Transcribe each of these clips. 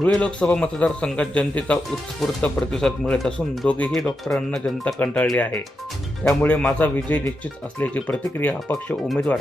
धुळे लोकसभा मतदारसंघात जनतेचा उत्स्फूर्त प्रतिसाद मिळत असून दोघेही डॉक्टरांना जनता कंटाळली आहे. त्यामुळे माझा विजय निश्चित असल्याची प्रतिक्रिया अपक्ष उमेदवार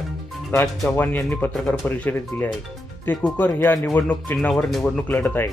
राज चव्हाण यांनी पत्रकार परिषदेत दिली आहे. ते कुकर या निवडणूक चिन्हावर निवडणूक लढत आहे.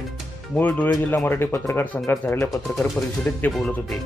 मूळ धुळे जिल्हा मराठी पत्रकार संघात झालेल्या पत्रकार परिषदेत ते बोलत होते.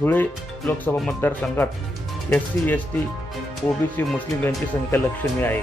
धुळे लोकसभा मतदारसंघात S C S T OBC Muslim यांची संख्या लक्षणीय आहे.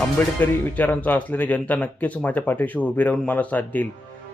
आंबेडकरी विचारांचा असलेली जनता नक्कीच माझ्या पाठीशी उभी राहून मला साथ देईल.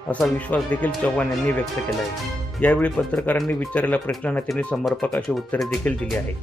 असा विश्वास देखील चव्हाण यांनी व्यक्त केला आहे. यावेळी पत्रकारांनी विचारलेल्या प्रश्नांना त्यांनी समर्पक अशी उत्तरे देखील दिली आहेत.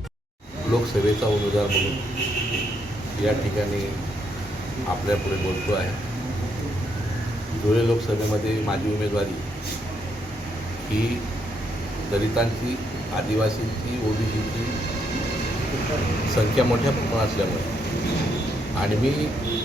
लोकसेवेचा उमेदवार म्हणून या ठिकाणी आपल्यापुढे बोलतो आहे. धुळे लोकसभेमध्ये माझी उमेदवारी ही दलितांची आदिवासींची ओबीसीची संख्या मोठ्या प्रमाणात असल्यामुळे आणि मी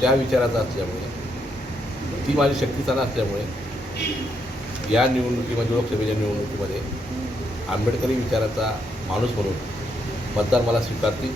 त्या विचाराचा असल्यामुळे ती माझी शक्तीचा असल्यामुळे या निवडणुकीमध्ये लोकसभेच्या निवडणुकीमध्ये आंबेडकरी विचाराचा माणूस म्हणून मतदार मला स्वीकारतील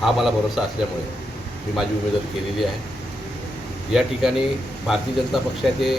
हा मला भरोसा असल्यामुळे मी माझी उमेदवारी केलेली आहे. या ठिकाणी भारतीय जनता पक्षाचे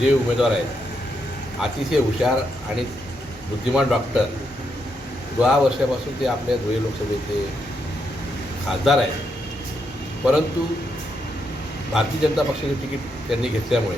जे उमेदवार आहेत अतिशय हुशार आणि बुद्धिमान डॉक्टर दहा वर्षापासून ते आपल्या धुळे लोकसभेचे खासदार आहेत. परंतु भारतीय जनता पक्षाचे तिकीट त्यांनी घेतल्यामुळे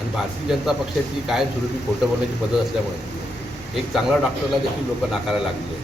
आणि भारतीय जनता पक्षाची कायमस्वरूपी खोटं बोलण्याची पद्धत असल्यामुळे एक चांगला डॉक्टरला देखील लोक नाकारायला लागले.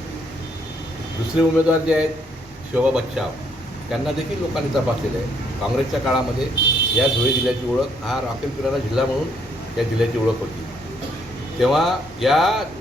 दुसरे उमेदवार जे आहेत शोभा बच्चाव त्यांना देखील लोकांनी तपासलेलं आहे. काँग्रेसच्या काळामध्ये या धुळे जिल्ह्याची ओळख हा राफेल किराणा जिल्हा म्हणून या जिल्ह्याची ओळख होती. तेव्हा या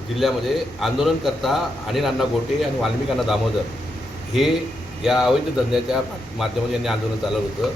जिल्ह्यामध्ये आंदोलनकर्ता अनिल अण्णा गोटे आणि वाल्मिकांना दामोदर हे या अवैध धंद्याच्या माध्यमातून यांनी आंदोलन चालवलं होतं.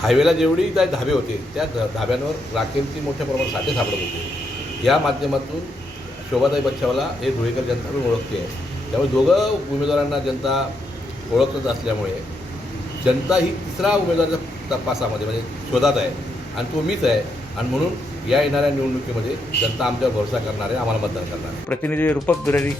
हायवेला जेवढी काय धाबे होते त्या ध धाब्यांवर राखेलची मोठ्या प्रमाणात साठे सापडत होते. या माध्यमातून शोभाताई बच्चावला हे धुळेकर जनता पण ओळखते आहे. त्यामुळे दोघं उमेदवारांना जनता ओळखत असल्यामुळे जनता ही तिसरा उमेदवाराच्या तपासामध्ये म्हणजे शोधात आहे. आणि तो मीच आहे. आणि म्हणून या येणाऱ्या निवडणुकीमध्ये जनता आमच्यावर भरोसा करणार आहे आम्हाला मतदान करणार. आहे प्रतिनिधी रूपक बिरारी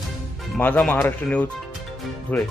माझा महाराष्ट्र न्यूज धुळे.